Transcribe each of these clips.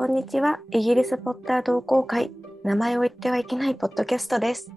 こんにちは。イギリスポッター同好会。名前を言ってはいけないポッドキャストです。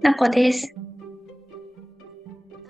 なこです。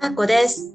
あこです。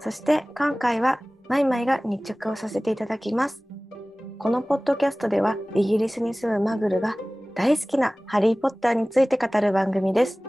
そして今回はマイマイが日直をさせていただきます。このポッドキャストではイギリスに住むマグルが大好きなハリー・ポッターについて語る番組です。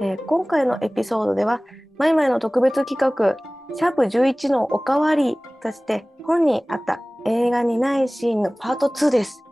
えー今回のエピソードではマイマイの特別企画シャープ11のおかわりとして本にあった映画にないシーンのパート2です。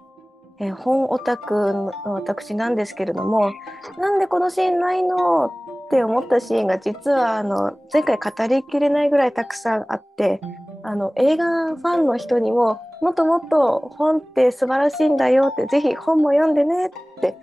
えー本オタクの私なんですけれどもなんでこのシーンないのって思ったシーンが実はあの前回語りきれないぐらいたくさんあってあの映画ファンの人にももっともっと本って素晴らしいんだよってぜひ本も読んでねって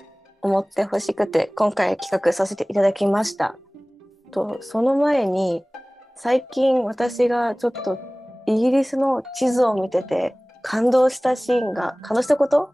思ってほしくて今回企画させていただきました。とその前に最近私がちょっとイギリスの地図を見てて感動したシーンが感動したこと？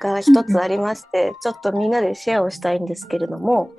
が一つありまして、ちょっとみんなでシェアをしたいんですけれども。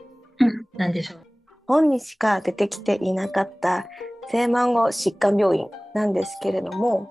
なんでしょう。本にしか出てきていなかった性マンゴ疾患病院なんですけれども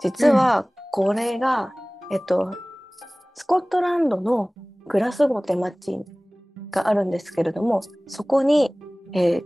実はこれが、えっとスコットランドのグラスゴーって町があるんですけれどもそこに、えー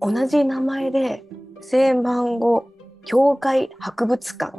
同じ名前で性マンゴ教会博物館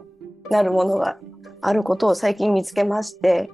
なるものがあることを最近見つけまして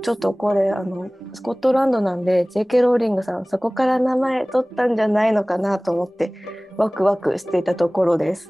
ちょっとこれあのスコットランドなんで J.K. ローリングさんそこから名前取ったんじゃないのかなと思ってワクワクしていたところです。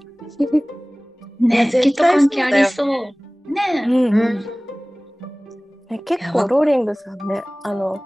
ね、絶きっ関係ありそう。ね、うんうん。ね、結構ローリングさんねあの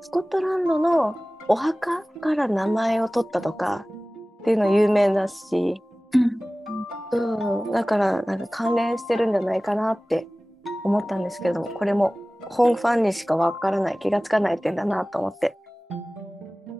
スコットランドのお墓から名前を取ったとかっていうの有名だし、うん、うん、だからなんか関連してるんじゃないかなって思ったんですけどもこれも本ファンにしかわからない気がつかない点だなと思って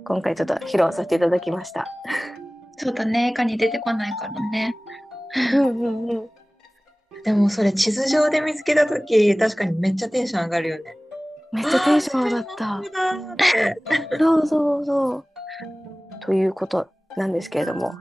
今回ちょっと披露させていただきました。そうだね、映画に出てこないからね。うんうんうんでもそれ地図上で見つけたとき、確かにめっちゃテンション上がるよね。めっちゃテンション上がった。そうそうそう。ということなんですけれども、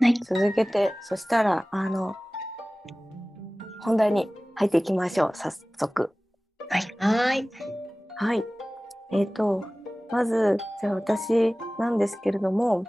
はい続けてそしたらあの本題に入っていきましょう早速。はい。はーい。はい。えっ、とまずじゃあ私なんですけれども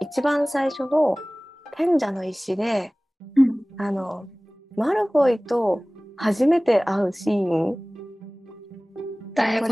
一番最初の賢者の石でうん、あのマルフォイと初めて会うシーン大学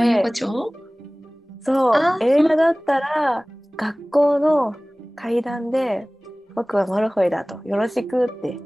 そう映画だったら学校の階段で「僕はマルフォイだ」と「よろしく」って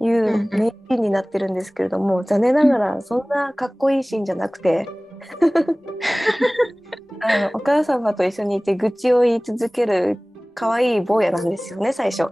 いんううん名シーンになってるんですけれども残念ながらそんなかっこいいシーンじゃなくて あのお母様と一緒にいて愚痴を言い続ける可愛い坊やなんですよね最初。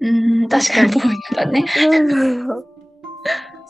うん、確かにボーイだね。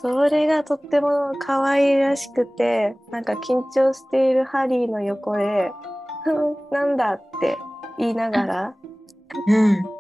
それがとっても可愛らしくてなんか緊張しているハリーの横で「ふんなんだ」って言いながらうん。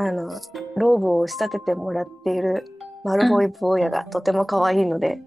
あのローブを仕立ててもらっているマルフォイ坊やがとても可愛いので、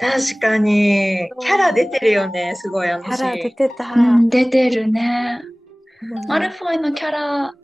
確かに。キャラ出てるよね、すごいあのキャラ。出てた。うん、出てるね。うんマルフォイのキャラ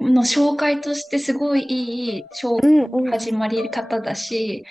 の紹介としてすごいいい始まり方だし、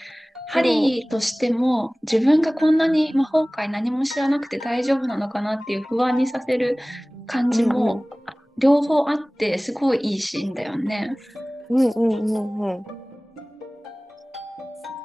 ハリーとしても自分がこんなに魔法界何も知らなくて大丈夫なのかなっていう不安にさせる感じも両方あってすごいいいシーンだよね。うんうんうんうん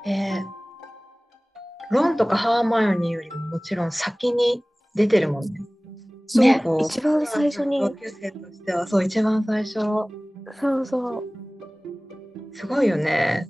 えーロンとかハーマイオニーよりももちろん先に出てるもんね。ねそう一番最初に同級生としては、そう、一番最初。そうそう。すごいよね。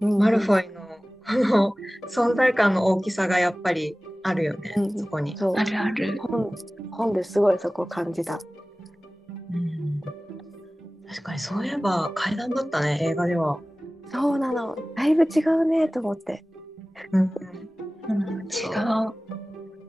うんマルフォイのこの存在感の大きさがやっぱりあるよね、うんそこに。あるある。本本ですごいそこを感じた。うん確かにそういえば階段だったね、映画では。そうなの。だいぶ違うねと思って。うんうん、違う。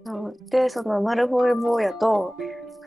そうでそのマルフォイ坊やと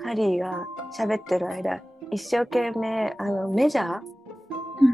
ハリーが喋ってる間一生懸命あのメジャー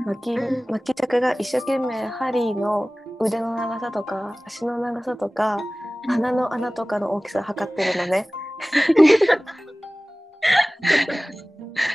巻きうん巻き着が一生懸命ハリーの腕の長さとか足の長さとか鼻の穴とかの大きさ測ってるのね。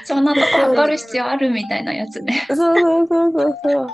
そんなとこ測る必要あるみたいなやつね。そうそうそうそうそう。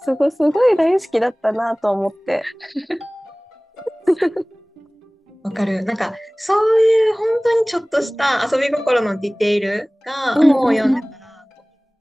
すごいすごい大好きだったなと思って。わかる。なんかそういう本当にちょっとした遊び心のディテールがうん本を読んでたらいっ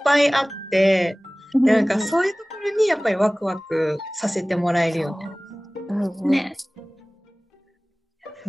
ぱいあって、でなんかそういうところにやっぱりワクワクさせてもらえるよね。うんうん、ね。す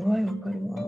ごいわかるわ。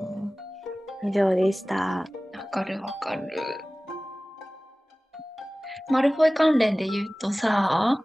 以上でした。わかるわかる。マルフォイ関連で言うとさ、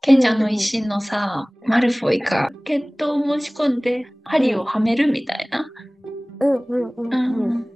賢者の石のさ、マルフォイが決闘を申し込んで針をはめるみたいな、うんうんうんううん。ん、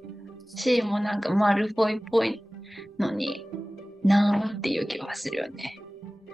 シーンもなんかマルフォイっぽいのになーっていう気はするよね。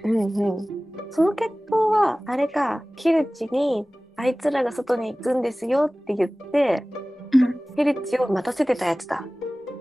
うんうん。その決闘はあれか、キルチにあいつらが外に行くんですよって言って、うん、キルチを待たせてたやつだ。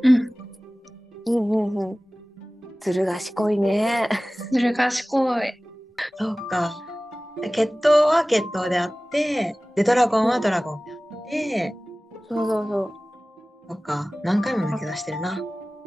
うん、うんうんうん。ずる賢いね。それ賢い。そうか。決闘は決闘であって、でドラゴンはドラゴンであって、そうそうそう。そっか。何回も抜け出してるな。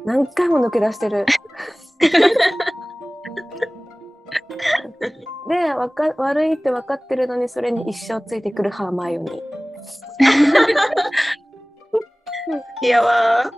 何回も抜け出してる。でわか悪いって分かってるのにそれに一生ついてくるハーマイオニいやわ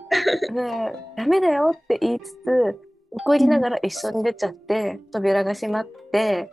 ー。でダメだよって言いつつ怒りながら一緒に出ちゃって、扉が閉まって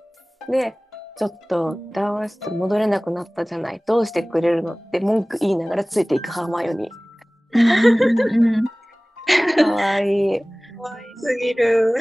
でちょっと談話室戻れなくなったじゃないどうしてくれるのって文句言いながらついていくハーマイオニー。かわいい。可愛すぎる。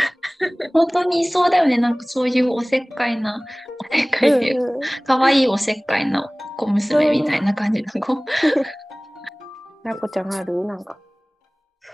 本当にいそうだよね。なんかそういうおせっかいな、おせっかいっていううんうんかわいいおせっかいな小娘みたいな感じの子。なこちゃんある？なんか。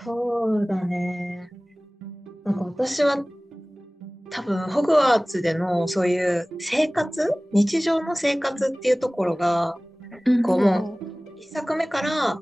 そうだね。なんか私は多分ホグワーツでのそういう生活日常の生活っていうところがうん。こうも1作目から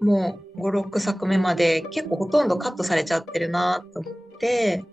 もう56作目まで結構ほとんどカットされちゃってるなと思って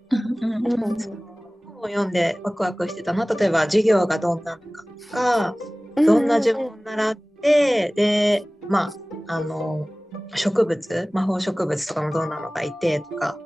本を読んでワクワクしてたな例えば授業がどんなのかとかどんな呪文を習ってでまああの植物魔法植物とかもどんなのがいてとか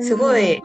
すごい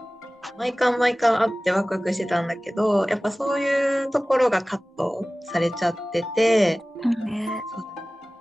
毎回毎回あってワクワクしてたんだけどやっぱそういうところがカットされちゃっててうんね。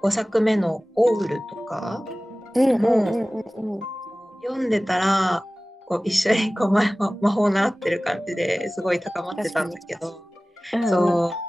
5作目の「オウル」とかうんうんうんうんうん。読んでたらこう一緒にこう魔魔法習ってる感じですごい高まってたんだけど、そう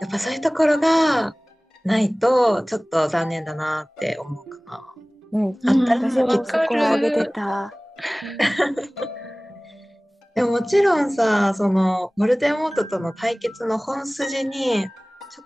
やっぱそういうところがないとちょっと残念だなって思うかな。うん。うんあったらそこを上げてる。た。でももちろんさそのモルテモートとの対決の本筋に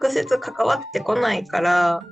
直接関わってこないから、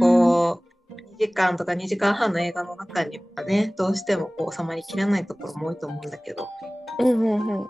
こう2時間とか2時間半の映画の中にはねどうしてもこう収まりきらないところも多いと思うんだけど。うんうんうん。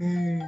うん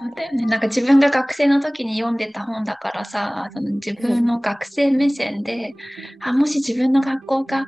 そうだよね。なんか自分が学生の時に読んでた本だからさ、その自分の学生目線で、あ、もし自分の学校が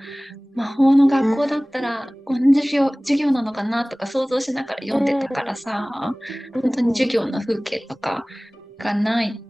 魔法の学校だったら、こんな授業授業なのかなとか想像しながら読んでたからさ、本当に授業の風景とかがない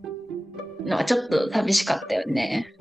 のはちょっと寂しかったよね。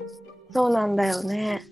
そうなんだよね。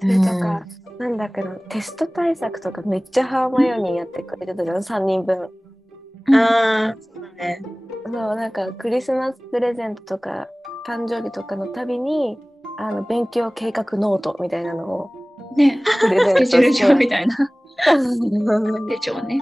それとか、なんだけどテスト対策とかめっちゃハーマイオニーやってくれてたじゃん、3人分。ああそうだね。そうなんかクリスマスプレゼントとか誕生日とかのたびにあの勉強計画ノートみたいなのをね、プレゼントスケジュール帳みたいな手帳ね。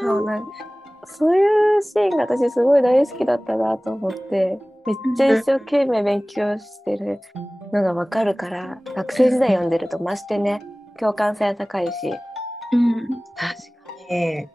そうなんそういうシーンが私すごい大好きだったなと思ってめっちゃ一生懸命勉強してるのがわかるから学生時代読んでるとましてね共感性高いし。うん。確かに。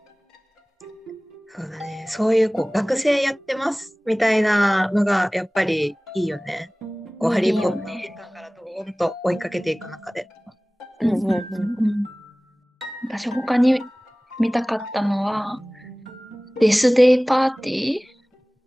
そうだね。そういうこう学生やってますみたいなのがやっぱりいいよね。こううんハリー・ポッターからドーンと追いかけていく中で。うんうんうんうん。私他に見たかったのはデスデイパーティ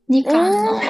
ー2巻の,、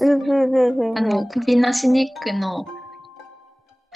うん。うんうん。うんあの首なしニックの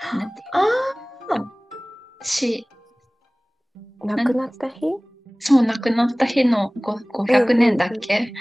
なんていうあし亡くなった日？そう亡くなった日のご500年だっけ、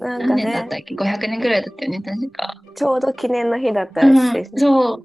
なんか何年だっねたっけ？500年ぐらいだったよね確か、ちょうど記念の日だったうんらしいですね。そう。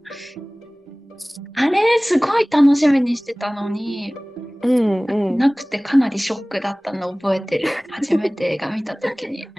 あれすごい楽しみにしてたのに、うんうん。なくてかなりショックだったのを覚えてる。初めて映画見た時に。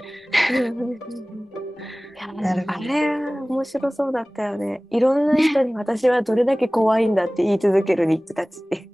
あれ面白そうだったよね。いろんな人に私はどれだけ怖いんだって言い続けるニックたちって。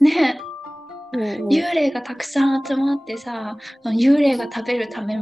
ね。うんうん幽霊がたくさん集まってさ幽霊が食べるため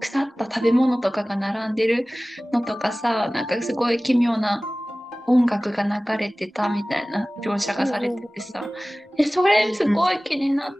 腐った食べ物とかが並んでるのとかさなんかすごい奇妙な音楽が流れてたみたいな描写がされててさ、えそれすごい気になっ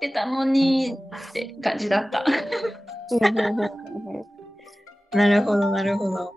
てたのにって感じだった。なるほどなるほど。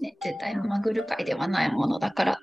ね、絶対マグル界ではないものだから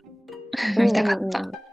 見たかった。うんうんうん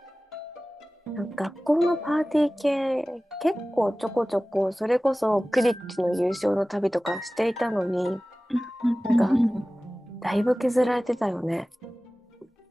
学校のパーティー系結構ちょこちょこそれこそクリッチの優勝の旅とかしていたのになんかだいぶ削られてたよね。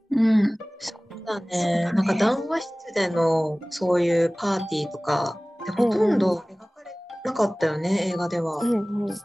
うん、そうだね。だねなんか談話室でのそういうパーティーとかってほとんど描かれなかったよね、映画では。うんうん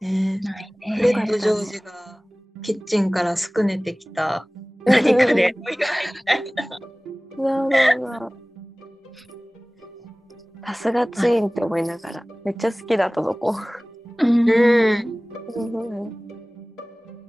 ねフレね。ッド・ジョージがキッチンからすくねてきた何かでお祝いみたいな。なるほど。さすがツインって思いながら。めっちゃ好きだったとこ。うん。うん。うんうん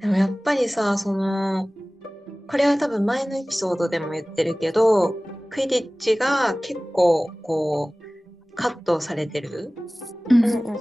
でもやっぱりさそのこれは多分前のエピソードでも言ってるけどクイディッチが結構こうカットされてる。うん。うん。うん。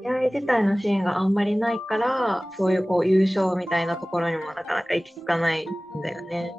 試合自体のシーンがあん。まりないからそういうこう優勝みたいなところにもなかなか行き着かないん。だよね。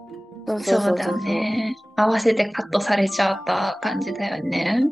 そうそうだ。ね。合わせてカットされちゃった感じだよね。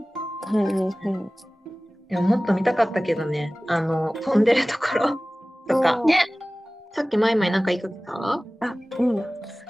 うんうんうん。でももっと見たかったけどねあの飛んでるところとかうんねさっきマイマイなんか言いかけたあ、うん。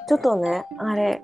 ちょっとね、あれ、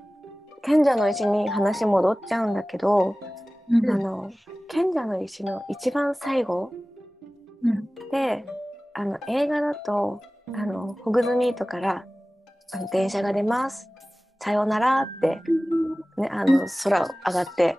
賢者の石に話戻っちゃうんだけど、うんあの、賢者の石の一番最後うんで、あの、映画だと、あの、ホグズミートから、あの電車が出ます。さようならって、ね、あの、空を上がって、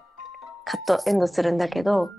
カットエンドするんだけど、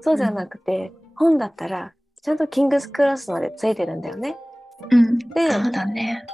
そうじゃなくて、本だったら、ちゃんとキングスクラスまでついてるんだよね。うん、で、そうだね。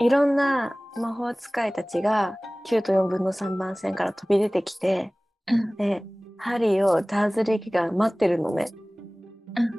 いろんな魔法使いたちが9と4分の3番線から飛び出てきてうん。でハリーをダーズリー家が待ってるのね。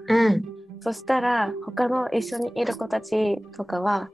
うん。そしたら他の一緒にいる子たちとかは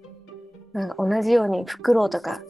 なんか同じようにフクロウとか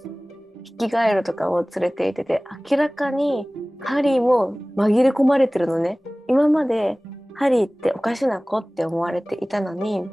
ヒキガエルとかを連れていてて明らかにハリーも紛れ込まれてるのね。今までハリーっておかしな子って思われていたのに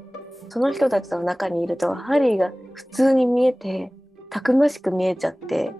その人たちの中にいるとハリーが普通に見えてたくましく見えちゃって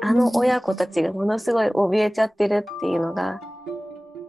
あの親子たちがものすごい怯えちゃってるっていうのが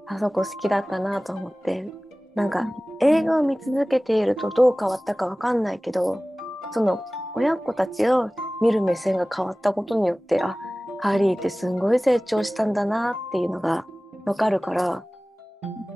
あそこ好きだったなと思って。なんか映画を見続けているとどう変わったかわかんないけどその親子たちを見る目線が変わったことによってあハリーってすんごい成長したんだなっていうのがわかるから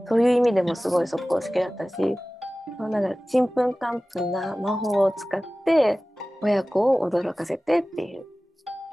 そういう意味でもすごいそこ好きだったしなんかちんぷんかんぷんな魔法を使って親子を驚かせてっていう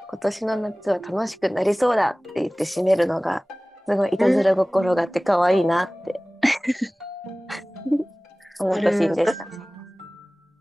今年の夏は楽しくなりそうだって言って締めるのがすごいいたずら心があって可愛いなって 思ったシーンでした。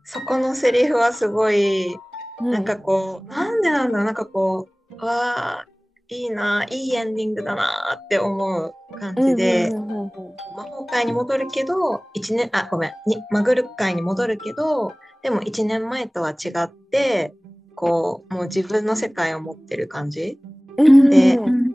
そこのセリフはすごいうなんかこう、なんでなんだなんかこうわあいいないいエンディングだなって思う感じで、魔法界に戻るけど1年あごめんにマグル界に戻るけどでも1年前とは違ってこうもう自分の世界を持ってる感じ。うんでうん。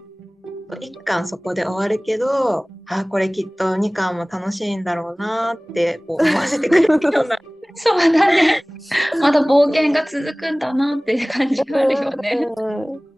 1巻そこで終わるけどあこれきっと2巻も楽しいんだろうなってこう思わせてくれるような そうだね。まだ冒険が続くんだなっていう感じがあるよね。うん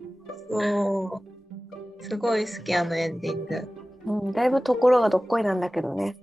そうすごい好きあのエンディング。うん、だいぶところがどっこいなんだけどね。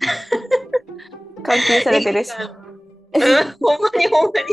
監禁されてるし。うん、ほんまにほんまに。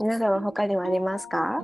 皆様他にもありますか？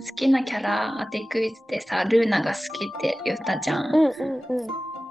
好きなキャラ当てクイズでさ、ルーナが好きって言ったじゃん。うんうんうん。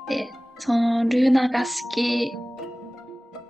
で、そのルーナが好き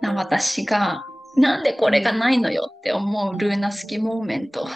な私が、なんでこれがないのよって思うルーナ好きモーメント、好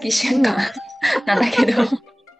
き瞬間。なんだけど、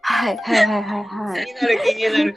はいはいはいはいはい。気になる気になる。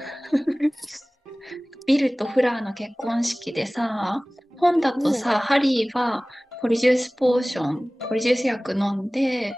ビルとフラーの結婚式でさ、本だとさ、うん。ハリーはポリジュースポーション、ポリジュース薬飲んで、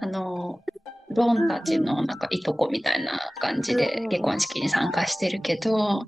あの、ロンたちのなんかいとこみたいな感じうんでうん。結婚式に参加してるけど、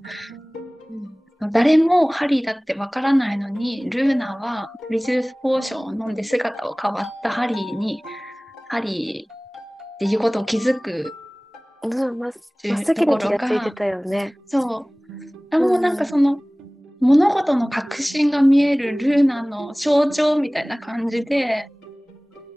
誰もハリーだってわからないのにルーナはプリズルスポーションを飲んで姿を変わったハリーにハリーっていうことを気づく気ががついてたよね。そうあもうなんかその、物事の革新が見えるルーナの象徴みたいな感じで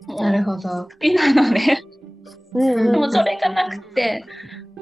もうなるほど。好きなのね。うんうん、でもそれがなくて、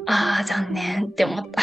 ああ、残念って思った。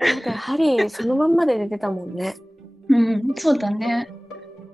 なんかハリーそのまんまで出てたもんね。うん、そうだね。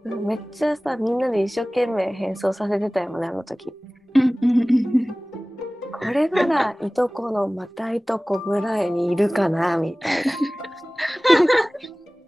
うんめっちゃさみんなで一生懸命変装させてたよねあの時。うんうんうんこれならいとこのまたいとこぐらいにいるかなみたいな。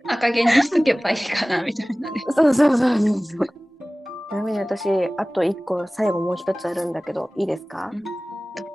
赤毛にしとけばいいかなみたいなね。そうそうそうそうそう。ちなみに私あと一個最後もう一つあるんだけどいいですか？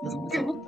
どうぞ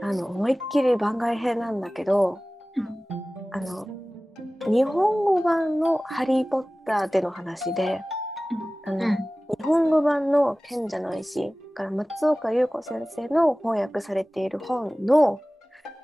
あの思いっきり番外編なんだけど、あの日本語版の「ハリー・ポッター」での話で、あのうん日本語版の「賢者の石」から松岡優子先生の翻訳されている本の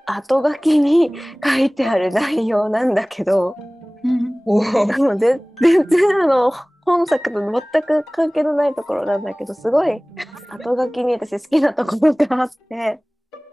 後書きに書いてある内容なんだけどうん。もうぜ全然あの本作と全く関係のないところなんだけどすごい後書きに私好きなところがあって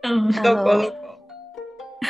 うん。あどこどこ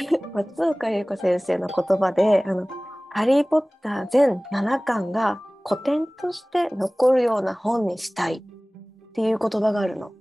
松岡優子先生の言葉で「あのハリー・ポッター」全7巻が古典として残るような本にしたいっていう言葉があるの。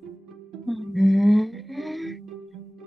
うん。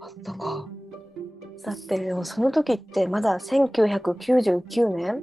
あったか。だってでもその時ってまだ1999年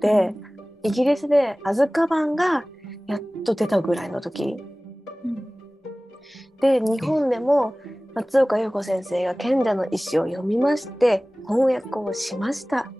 で、イギリスでアズカバンがやっと出たぐらいの時うんで日本でも松岡優子先生が「賢者の石」を読みまして翻訳をしました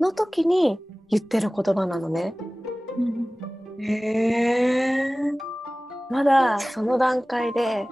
の時に言ってる言葉なのね。うんへえ。まだその段階で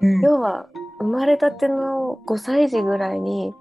うん要は生まれたての5歳児ぐらいに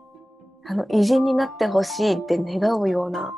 あの偉人になってほしいって願うような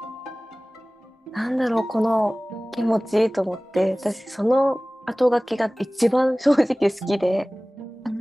なんだろうこの気持ちと思って私その後書きが一番正直好きで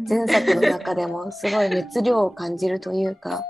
前作の中でもすごい熱量を感じるというか。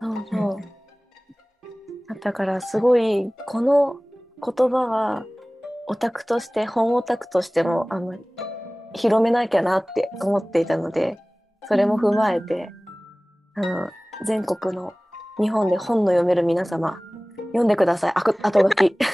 そうう。ん。そうだからすごいこの言葉はオタクとして本オタクとしてもあの広めなきゃなって思っていたのでそれも踏まえて、あの全国の日本で本の読める皆様読んでください。あく後書き。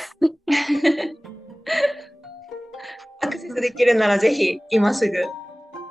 アクセスできるならぜひ今すぐ。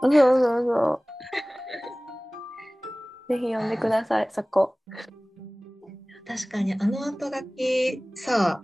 そうそうそう。ぜひ読んでくださいそこ。確かにあの後書きさ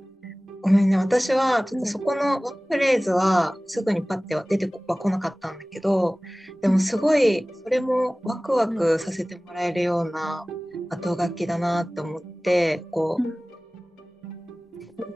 ごめんね私はちょっとそこのワンフレーズはすぐにパッては出てはこなかったんだけどでもすごいそれもワクワクさせてもらえるような後書きだなって思ってこ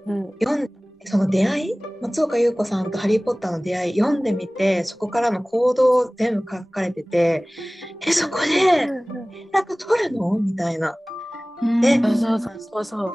ううん。読んその出会い松岡優子さんと「ハリー・ポッター」の出会い読んでみてそこからの行動全部書かれててえそこで連絡取るの？みたいな。うん。えそうそうそうそうそう。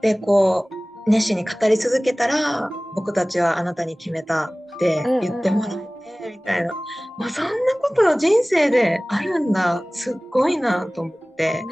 でこう熱心に語り続けたら僕たちはあなたに決めたって言ってもらえてみたいな、まあ、そんなこと人生であるんだ。すっごいなと思って。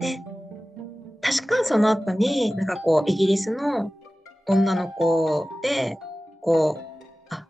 で確かその後になんかこうイギリスの女の子でこうあ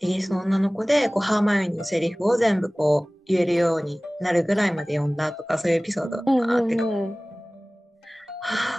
イギリスの女の子でこうハーマイオニーのセリフを全部こう言えるようになるぐらいまで読んだとかそういうエピソードうんがあって、うんうんは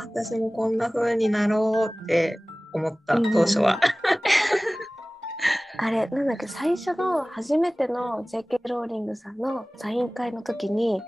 あ、私もこんな風になろうって思ったうん当初は。あれなんだっけ最初の初めての J.K. ローリングさんのサイン会の時に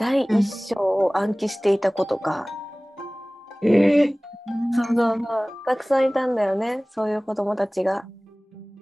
第一章を暗記していた子とか、ええそうそうそうたくさんいたんだよねそういう子供たちが。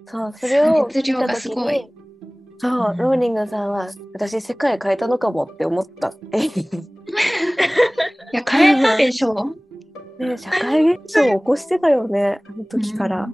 そうそれを熱量がすごい見た時にそう、うんローリングさんは私世界変えたのかもって思ったって。いや変えたでしょね社会現象を起こしてたよねあの時から。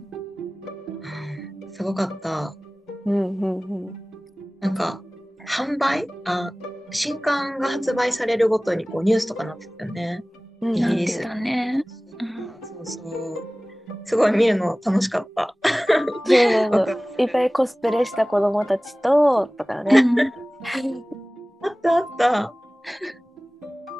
すごかった。うんうんうん。なんか販売？あ新刊が発売されるごとにこうニュースとかなってたよね。うんイギリスなんてだね。そうそう。すごい見るの楽しかった。いっぱいコスプレした子供たちととかね。あったあった。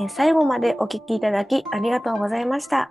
えー最後までお聞きいただきありがとうございました。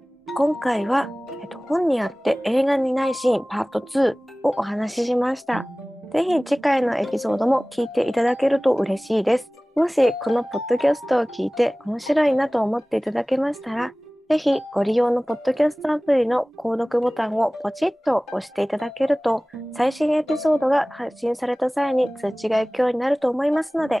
今回は、えっと、本にあって映画にないシーンパート2をお話ししました。ぜひ次回のエピソードも聞いていただけると嬉しいです。もしこのポッドキャストを聞いて面白いなと思っていただけましたら、ぜひご利用のポッドキャストアプリの購読ボタンをポチッと押していただけると、最新エピソードが発信された際に通知が行くようになると思いますので、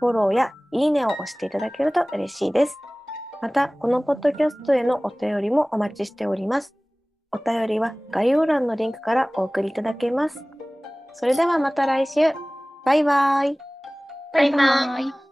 フォローやいいねを押していただけると嬉しいです。また、このポッドキャストへのお便りもお待ちしております。お便りは概要欄のリンクからお送りいただけます。それではまた来週。バイバイ。バイバイ。